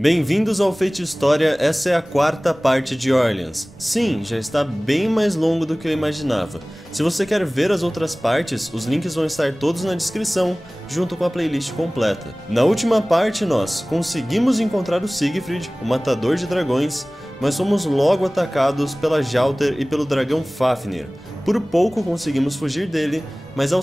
Bem-vindos ao Feito História, essa é a quarta parte de Orleans. Sim, já está bem mais longo do que eu imaginava. Se você quer ver as outras partes, os links vão estar todos na descrição, junto com a playlist completa. Na última parte, nós conseguimos encontrar o Siegfried, o matador de dragões, mas fomos logo atacados pela Jalter e pelo dragão Fafnir. Por pouco conseguimos fugir dele, mas ao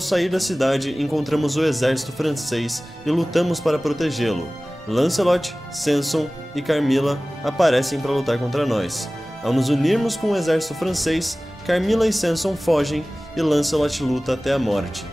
sair da cidade encontramos o exército francês e lutamos para protegê-lo. Lancelot, Sanson e Carmilla aparecem para lutar contra nós. Ao nos unirmos com o exército francês, Carmilla e Sanson fogem e Lancelot luta até a morte.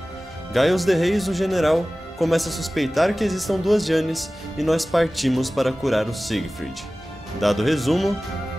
Giles de Reis, o general, começa a suspeitar que existam duas Janes e nós partimos para curar o Siegfried. Dado o resumo,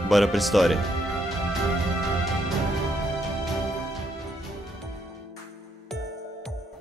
bora pra história.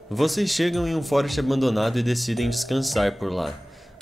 Vocês chegam em um forte abandonado e decidem descansar por lá.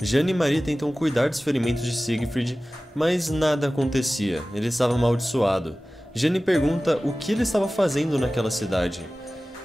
Jane e Marie tentam cuidar dos ferimentos de Siegfried, mas nada acontecia, ele estava amaldiçoado. Jane pergunta o que ele estava fazendo naquela cidade.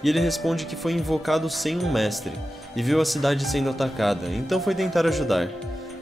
E ele responde que foi invocado sem um mestre, e viu a cidade sendo atacada, então foi tentar ajudar.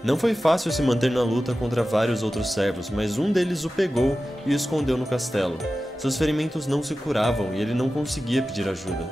Não foi fácil se manter na luta contra vários outros servos, mas um deles o pegou e o escondeu no castelo. Seus ferimentos não se curavam e ele não conseguia pedir ajuda.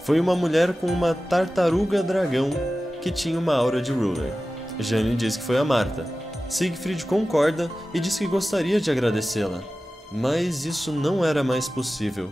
Foi uma mulher com uma tartaruga dragão que tinha uma aura de ruler. Jane diz que foi a Marta. Siegfried concorda e diz que gostaria de agradecê-la, mas isso não era mais possível.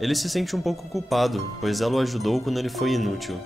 Ele se sente um pouco culpado, pois ela o ajudou quando ele foi inútil.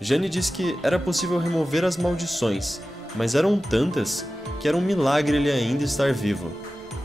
Jane diz que era possível remover as maldições, mas eram tantas que era um milagre ele ainda estar vivo.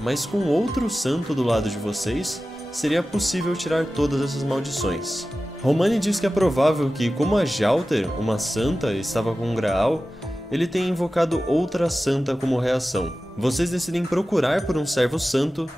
Mas com outro santo do lado de vocês, seria possível tirar todas essas maldições. Romani diz que é provável que, como a Jalter, uma santa, estava com um Graal, ele tenha invocado outra santa como reação. Vocês decidem procurar por um servo santo.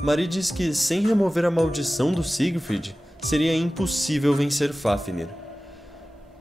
Marie diz que, sem remover a maldição do Siegfried, seria impossível vencer Fafnir.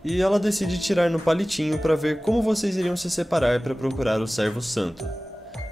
E ela decide tirar no palitinho para ver como vocês iriam se separar para procurar o servo santo.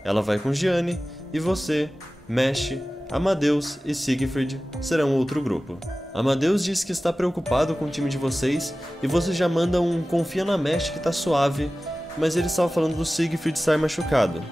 Ela vai com Gianni e você, Mesh, Amadeus e Siegfried serão outro grupo. Amadeus diz que está preocupado com o time de vocês e você já manda um confia na Mesh que tá suave mas ele estava falando do Siegfried estar machucado.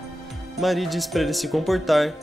Marie diz para ele se comportar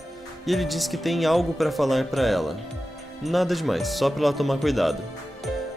e ele diz que tem algo para falar para ela. Nada demais, só para ela tomar cuidado.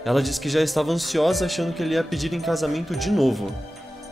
Ela diz que já estava ansiosa achando que ele ia pedir em casamento de novo.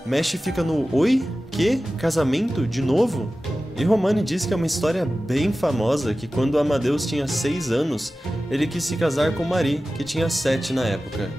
Mesh fica no Oi? Que? Casamento? De novo? E Romani diz que é uma história bem famosa que quando Amadeus tinha 6 anos, ele quis se casar com Marie, que tinha 7 na época.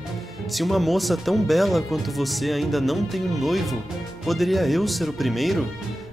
Se uma moça tão bela quanto você ainda não tem um noivo, poderia eu ser o primeiro?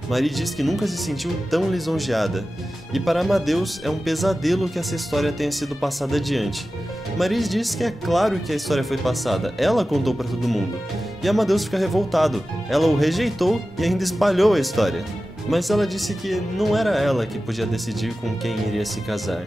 Marie diz que nunca se sentiu tão lisonjeada, e para Amadeus é um pesadelo que essa história tenha sido passada adiante. Marie diz que é claro que a história foi passada, ela contou para todo mundo, e Amadeus fica revoltado, ela o rejeitou e ainda espalhou a história. Mas ela disse que não era ela que podia decidir com quem iria se casar.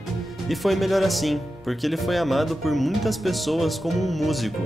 E foi melhor assim, porque ele foi amado por muitas pessoas como um músico.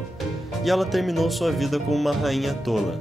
E ela terminou sua vida como uma rainha tola.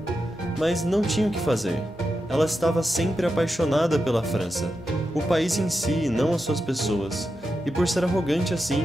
Mas não tinha o que fazer. Ela estava sempre apaixonada pela França, o país em si e não as suas pessoas. E por ser arrogante assim,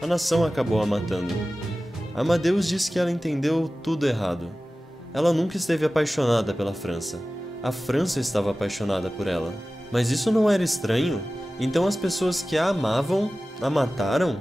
a nação acabou a matando. Amadeus disse que ela entendeu tudo errado. Ela nunca esteve apaixonada pela França a França estava apaixonada por ela. Mas isso não era estranho? Então as pessoas que a amavam a mataram?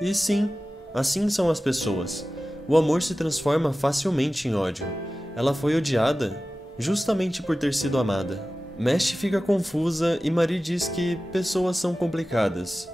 E sim, assim são as pessoas. O amor se transforma facilmente em ódio. Ela foi odiada justamente por ter sido amada. Mesh fica confusa e Marie diz que pessoas são complicadas.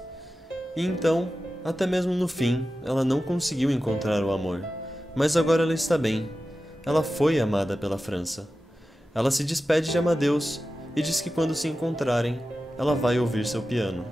E então, até mesmo no fim, ela não conseguiu encontrar o amor. Mas agora ela está bem. Ela foi amada pela França. Ela se despede de Amadeus e diz que quando se encontrarem, ela vai ouvir seu piano.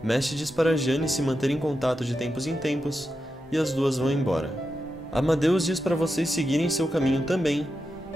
Mesh diz para Jane se manter em contato de tempos em tempos e as duas vão embora. Amadeus diz para vocês seguirem seu caminho também,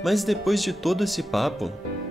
mas depois de todo esse papo,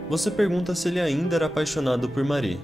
você pergunta se ele ainda era apaixonado por Marie.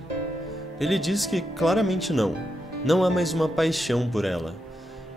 Ele diz que claramente não, não há mais uma paixão por ela.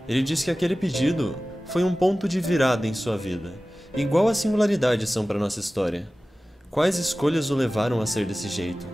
Ele diz que aquele pedido foi um ponto de virada em sua vida igual a singularidade são para nossa história. Quais escolhas o levaram a ser desse jeito?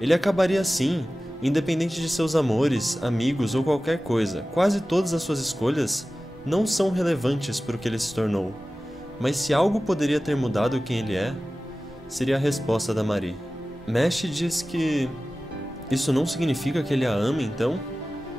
Ele acabaria assim, independente de seus amores, amigos ou qualquer coisa. Quase todas as suas escolhas não são relevantes para o que ele se tornou. Mas se algo poderia ter mudado quem ele é, seria a resposta da Marie. Mesh diz que isso não significa que ele a ama, então?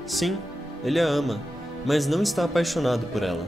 Sim, ele a ama, mas não está apaixonado por ela.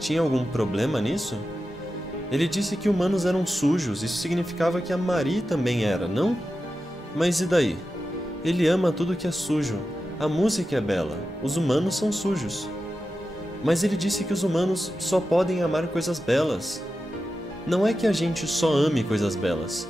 Tinha algum problema nisso? Ele disse que humanos eram sujos, isso significava que a Marie também era, não? Mas e daí? Ele ama tudo que é sujo. A música é bela, os humanos são sujos. Mas ele disse que os humanos só podem amar coisas belas. Não é que a gente só ame coisas belas,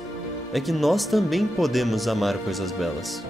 é que nós também podemos amar coisas belas.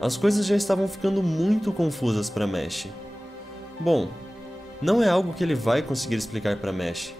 As coisas já estavam ficando muito confusas para Mesh. Bom, não é algo que ele vai conseguir explicar para Mesh.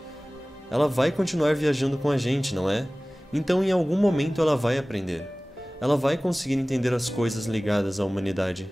Ela vai continuar viajando com a gente, não é? Então em algum momento ela vai aprender. Ela vai conseguir entender as coisas ligadas à humanidade.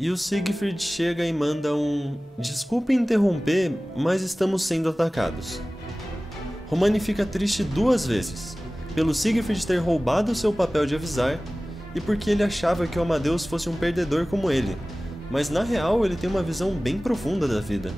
E o Siegfried chega e manda um: Desculpe interromper, mas estamos sendo atacados. Romani fica triste duas vezes: pelo Siegfried ter roubado seu papel de avisar e porque ele achava que o Amadeus fosse um perdedor como ele, mas na real ele tem uma visão bem profunda da vida.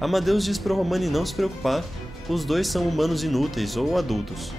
Amadeus diz para Romani não se preocupar, os dois são humanos inúteis ou adultos.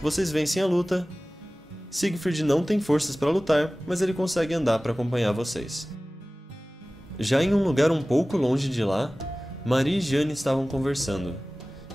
Vocês vencem a luta Siegfried não tem forças para lutar, mas ele consegue andar para acompanhar vocês. Já em um lugar um pouco longe de lá, Marie e Jane estavam conversando.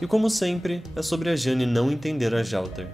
E como sempre, é sobre a Jane não entender a Jalter.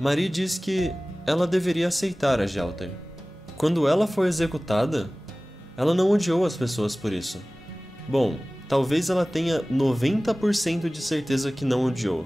Marie diz que ela deveria aceitar a Jalter. Quando ela foi executada, ela não odiou as pessoas por isso. Bom, talvez ela tenha 90% de certeza que não odiou.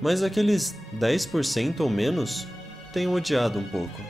Mas aqueles 10% ou menos tenho odiado um pouco.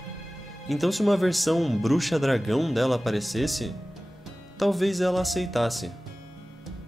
Então, se uma versão bruxa-dragão dela aparecesse, talvez ela aceitasse.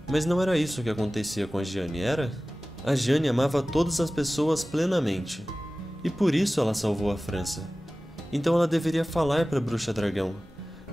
Mas não era isso que acontecia com a Gianni, era? A Gianni amava todas as pessoas plenamente, e por isso ela salvou a França. Então ela deveria falar para a bruxa-dragão,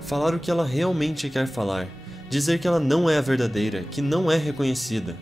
falar o que ela realmente quer falar, dizer que ela não é a verdadeira, que não é reconhecida.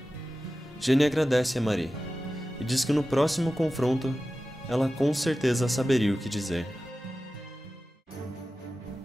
Jane agradece a Marie e diz que no próximo confronto ela com certeza saberia o que dizer.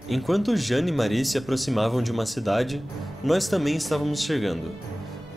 Enquanto Jane e Marie se aproximavam de uma cidade, nós também estávamos chegando.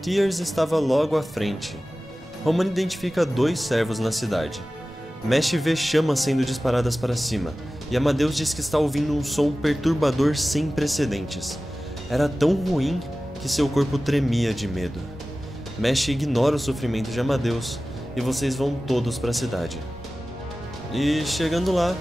Tears estava logo à frente. Roman identifica dois servos na cidade. Mesh vê chamas sendo disparadas para cima, e Amadeus diz que está ouvindo um som perturbador sem precedentes. Era tão ruim que seu corpo tremia de medo. Mesh ignora o sofrimento de Amadeus e vocês vão todos para a cidade. E chegando lá,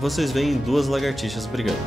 vocês veem duas lagartixas brigando.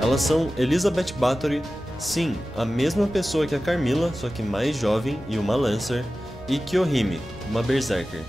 Elas são Elizabeth Bathory, sim, a mesma pessoa que a Carmilla, só que mais jovem e uma Lancer, e Kyohime, uma Berserker.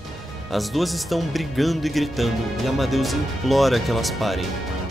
As duas estão brigando e gritando, e Amadeus implora que elas parem.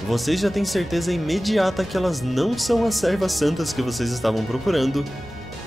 Vocês já têm certeza imediata que elas não são as servas santas que vocês estavam procurando.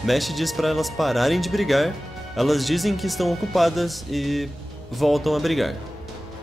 Mesh diz para elas pararem de brigar elas dizem que estão ocupadas e voltam a brigar.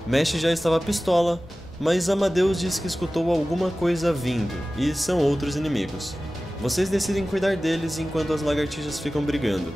Mesh já estava pistola, mas Amadeus diz que escutou alguma coisa vindo e são outros inimigos. Vocês decidem cuidar deles enquanto as lagartixas ficam brigando.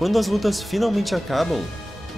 Quando as lutas finalmente acabam,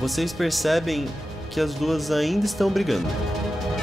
vocês percebem que as duas ainda estão brigando.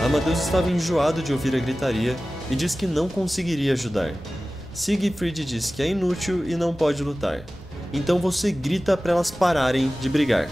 Amadeus estava enjoado de ouvir a gritaria e diz que não conseguiria ajudar. Siegfried diz que é inútil e não pode lutar, então você grita para elas pararem de brigar.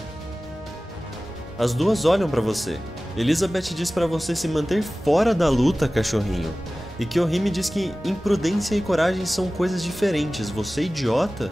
As duas olham para você. Elizabeth diz para você se manter fora da luta, cachorrinho. E Kyohime diz que imprudência e coragem são coisas diferentes. Você é idiota?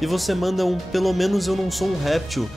E você manda um pelo menos eu não sou um réptil.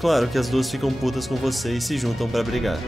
Claro que as duas ficam putas com você e se juntam para brigar.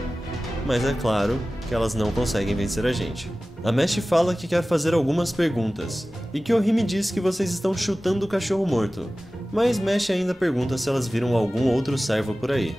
Mas é claro que elas não conseguem vencer a gente. A Mesh fala que quer fazer algumas perguntas, e que Ohime diz que vocês estão chutando o cachorro morto, mas Mesh ainda pergunta se elas viram algum outro servo por aí.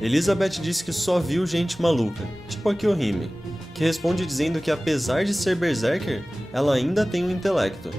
Elizabeth diz que só viu gente maluca, tipo a Kyohime, que responde dizendo que apesar de ser berserker, ela ainda tem um intelecto.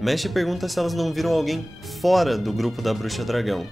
Mesh pergunta se elas não viram alguém fora do grupo da Bruxa Dragão,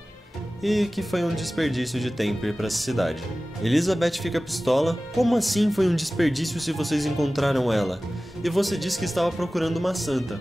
e que foi um desperdício de tempo ir para essa cidade. Elizabeth fica pistola. Como assim foi um desperdício se vocês encontraram ela? E você diz que estava procurando uma santa.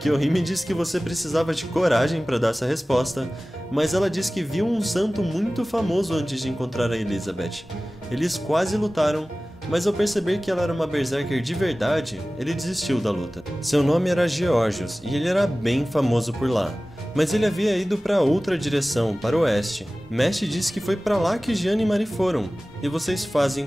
Kyohime diz que você precisava de coragem para dar essa resposta, mas ela diz que viu um santo muito famoso antes de encontrar a Elizabeth. Eles quase lutaram, mas ao perceber que ela era uma berserker de verdade, ele desistiu da luta. Seu nome era Georgios e ele era bem famoso por lá, mas ele havia ido para outra direção, para o oeste. Mesh disse que foi para lá que Gianni e Mari foram, e vocês fazem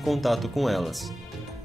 contato com elas.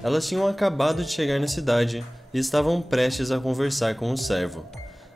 Elas tinham acabado de chegar na cidade e estavam prestes a conversar com o servo.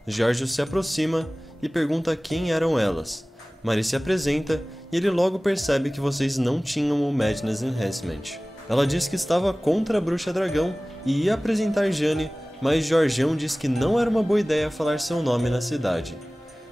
Giorgio se aproxima e pergunta quem eram elas. Mari se apresenta e ele logo percebe que vocês não tinham o Madness Enhancement. Ela diz que estava contra a Bruxa Dragão e ia apresentar Jane, mas Jorgeão diz que não era uma boa ideia falar seu nome na cidade.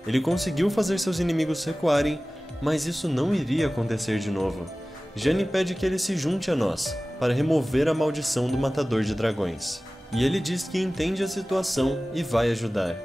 Ele conseguiu fazer seus inimigos recuarem, mas isso não iria acontecer de novo. Jane pede que ele se junte a nós, para remover a maldição do Matador de Dragões. E ele diz que entende a situação e vai ajudar.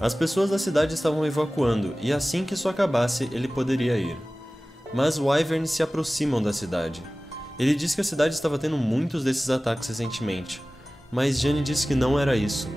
As pessoas da cidade estavam evacuando e assim que isso acabasse, ele poderia ir. Mas Wyvern se aproximam da cidade. Ele diz que a cidade estava tendo muitos desses ataques recentemente, mas Jane disse que não era isso.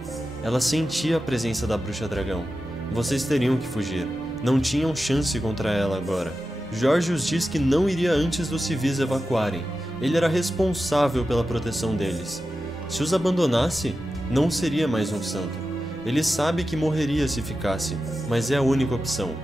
Ela sentia a presença da bruxa dragão. Vocês teriam que fugir. Não tinham chance contra ela agora. Georgios diz que não iria antes dos civis evacuarem. Ele era responsável pela proteção deles. Se os abandonasse, não seria mais um santo. Ele sabe que morreria se ficasse, mas é a única opção.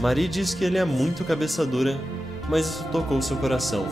Marie diz que ele é muito cabeça dura, mas isso tocou seu coração,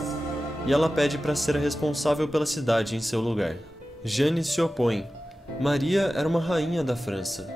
e ela pede para ser a responsável pela cidade em seu lugar. Jeanne se opõe. Maria era uma rainha da França.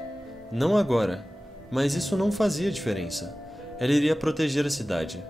Não agora, mas isso não fazia diferença. Ela iria proteger a cidade,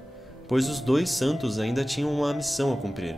pois os dois santos ainda tinham uma missão a cumprir.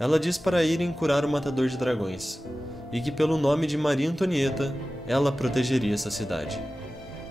Ela diz para irem curar o matador de dragões, e que pelo nome de Maria Antonieta, ela protegeria essa cidade.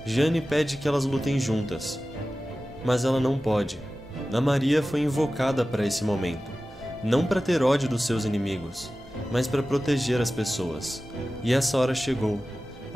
Jane pede que elas lutem juntas, mas ela não pode. A Maria foi invocada para esse momento, não para ter ódio dos seus inimigos, mas para proteger as pessoas. E essa hora chegou.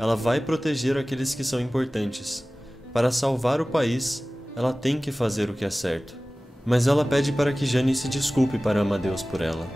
Ela vai proteger aqueles que são importantes. Para salvar o país, ela tem que fazer o que é certo mas ela pede para que Jane se desculpe para Amadeus por ela,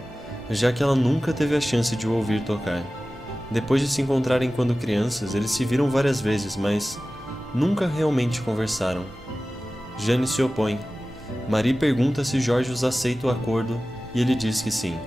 já que ela nunca teve a chance de o ouvir tocar. Depois de se encontrarem quando crianças, eles se viram várias vezes, mas nunca realmente conversaram. Jane se opõe. Marie pergunta se Jorge os aceita o acordo e ele diz que sim.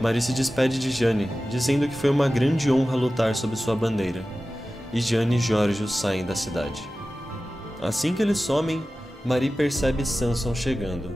Marie se despede de Jane, dizendo que foi uma grande honra lutar sob sua bandeira. E Jane e Jorge saem da cidade. Assim que eles somem, Marie percebe Samson chegando.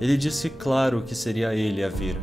Ele disse claro que seria ele a vir.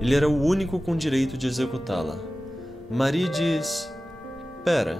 Ele era o único com direito de executá-la. Marie diz: Pera,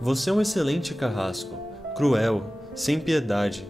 você é um excelente carrasco, cruel, sem piedade,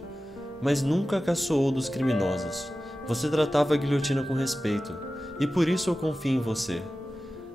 mas nunca caçoou dos criminosos. Você tratava a guilhotina com respeito, e por isso eu confio em você.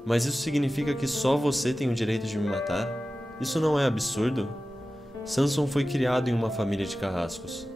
Mas isso significa que só você tem o direito de me matar? Isso não é absurdo? Samson foi criado em uma família de carrascos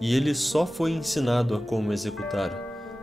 e ele só foi ensinado a como executar.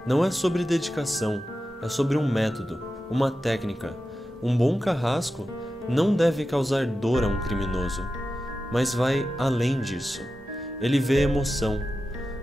Não é sobre dedicação, é sobre um método, uma técnica. Um bom carrasco não deve causar dor a um criminoso, mas vai além disso. Ele vê emoção,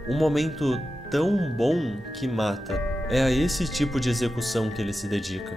um momento tão bom que mata. É a esse tipo de execução que ele se dedica.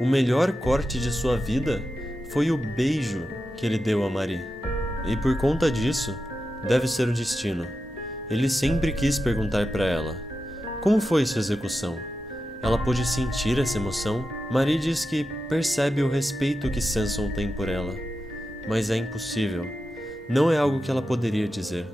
O melhor corte de sua vida foi o beijo que ele deu a Marie. E por conta disso, deve ser o destino. Ele sempre quis perguntar para ela: Como foi sua execução? Ela pôde sentir essa emoção. Marie diz que percebe o respeito que Sanson tem por ela, mas é impossível. Não é algo que ela poderia dizer.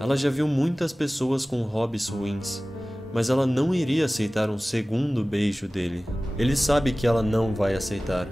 Ela já viu muitas pessoas com hobbies ruins, mas ela não iria aceitar um segundo beijo dele. Ele sabe que ela não vai aceitar,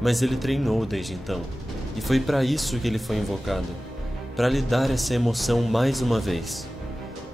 mas ele treinou desde então, e foi para isso que ele foi invocado para lhe dar essa emoção mais uma vez.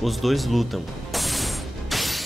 Os dois lutam,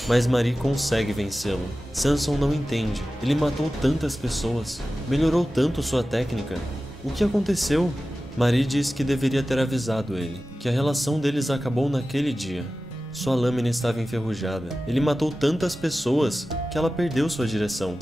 mas Marie consegue vencê-lo. Samson não entende. Ele matou tantas pessoas, melhorou tanto sua técnica. O que aconteceu? Marie diz que deveria ter avisado ele, que a relação deles acabou naquele dia. Sua lâmina estava enferrujada. Ele matou tantas pessoas que ela perdeu sua direção.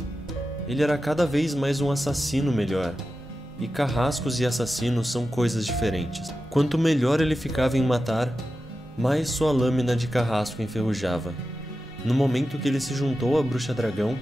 Ele era cada vez mais um assassino melhor. E carrascos e assassinos são coisas diferentes. Quanto melhor ele ficava em matar, mais sua lâmina de carrasco enferrujava. No momento que ele se juntou à bruxa dragão,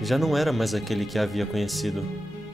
já não era mais aquele que a havia conhecido.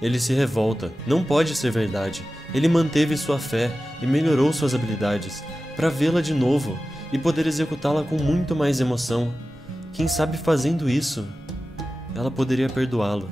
Ele se revolta, não pode ser verdade. Ele manteve sua fé e melhorou suas habilidades para vê-la de novo e poder executá-la com muito mais emoção. Quem sabe fazendo isso, ela poderia perdoá-lo.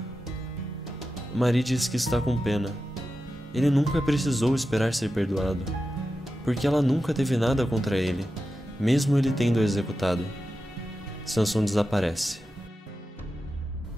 Marie diz que está com pena. Ele nunca precisou esperar ser perdoado, porque ela nunca teve nada contra ele, mesmo ele tendo executado. Sanson desaparece.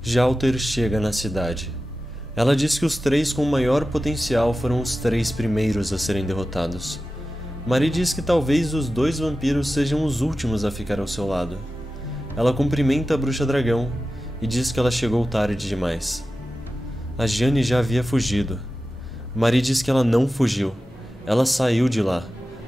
Jalter chega na cidade. Ela diz que os três com maior potencial foram os três primeiros a serem derrotados. Marie diz que talvez os dois vampiros sejam os últimos a ficar ao seu lado. Ela cumprimenta a bruxa dragão e diz que ela chegou tarde demais. A Jane já havia fugido. Marie diz que ela não fugiu. Ela saiu de lá,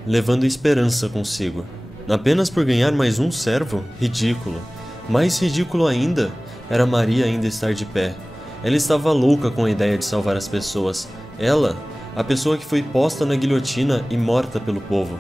levando esperança consigo. Apenas por ganhar mais um servo? Ridículo. Mais ridículo ainda era Maria ainda estar de pé. Ela estava louca com a ideia de salvar as pessoas. Ela, a pessoa que foi posta na guilhotina e morta pelo povo.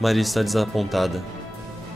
Maria está desapontada,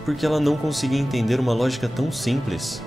porque ela não conseguia entender uma lógica tão simples.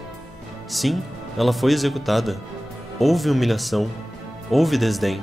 Sim, ela foi executada. Houve humilhação, houve desdém,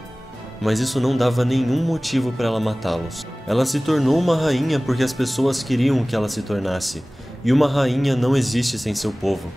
mas isso não dava nenhum motivo para ela matá-los. Ela se tornou uma rainha porque as pessoas queriam que ela se tornasse, e uma rainha não existe sem seu povo.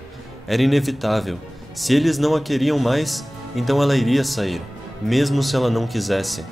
Era inevitável. Se eles não a queriam mais, então ela iria sair, mesmo se ela não quisesse.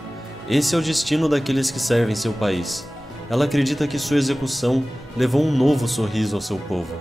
Esse é o destino daqueles que servem seu país. Ela acredita que sua execução levou um novo sorriso ao seu povo.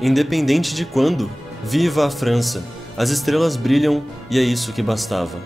Independente de quando, Viva a França! As estrelas brilham e é isso que bastava.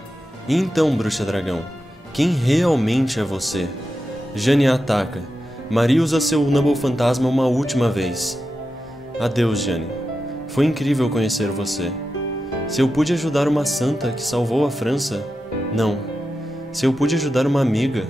E então, bruxa dragão, quem realmente é você? Jane ataca. Marie usa seu Nubble Fantasma uma última vez. Adeus, Jane. Foi incrível conhecer você. Se eu pude ajudar uma santa que salvou a França, não. Se eu pude ajudar uma amiga,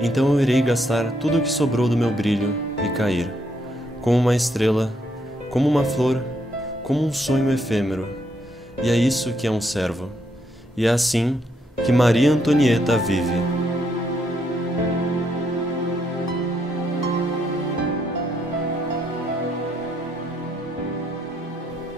então eu irei gastar tudo o que sobrou do meu brilho e cair, como uma estrela, como uma flor como um sonho efêmero. E é isso que é um servo. E é assim que Maria Antonieta vive.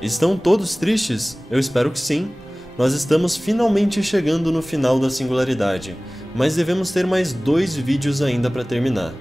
Estão todos tristes? Eu espero que sim. Nós estamos finalmente chegando no final da singularidade, mas devemos ter mais dois vídeos ainda para terminar.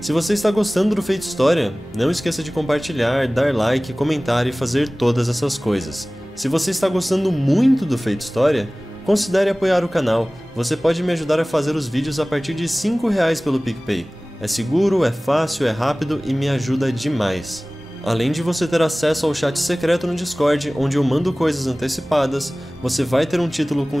Se você está gostando do Feito História, não esqueça de compartilhar, dar like, comentar e fazer todas essas coisas. Se você está gostando muito do Feito História, considere apoiar o canal. Você pode me ajudar a fazer os vídeos a partir de R$ reais pelo PicPay. É seguro, é fácil, é rápido e me ajuda demais. Além de você ter acesso ao chat secreto no Discord, onde eu mando coisas antecipadas, você vai ter um título com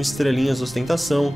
estrelinhas ostentação,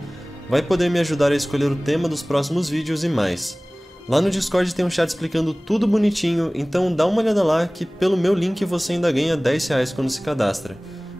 vai poder me ajudar a escolher o tema dos próximos vídeos e mais. Lá no Discord tem um chat explicando tudo bonitinho, então dá uma olhada lá que pelo meu link você ainda ganha 10 reais quando se cadastra.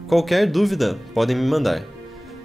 Qualquer dúvida, podem me mandar.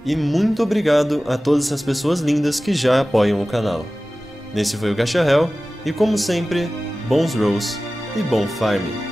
E muito obrigado a todas essas pessoas lindas que já apoiam o canal. Nesse foi o Gacha Hell, e como sempre, bons rolls e bom farm.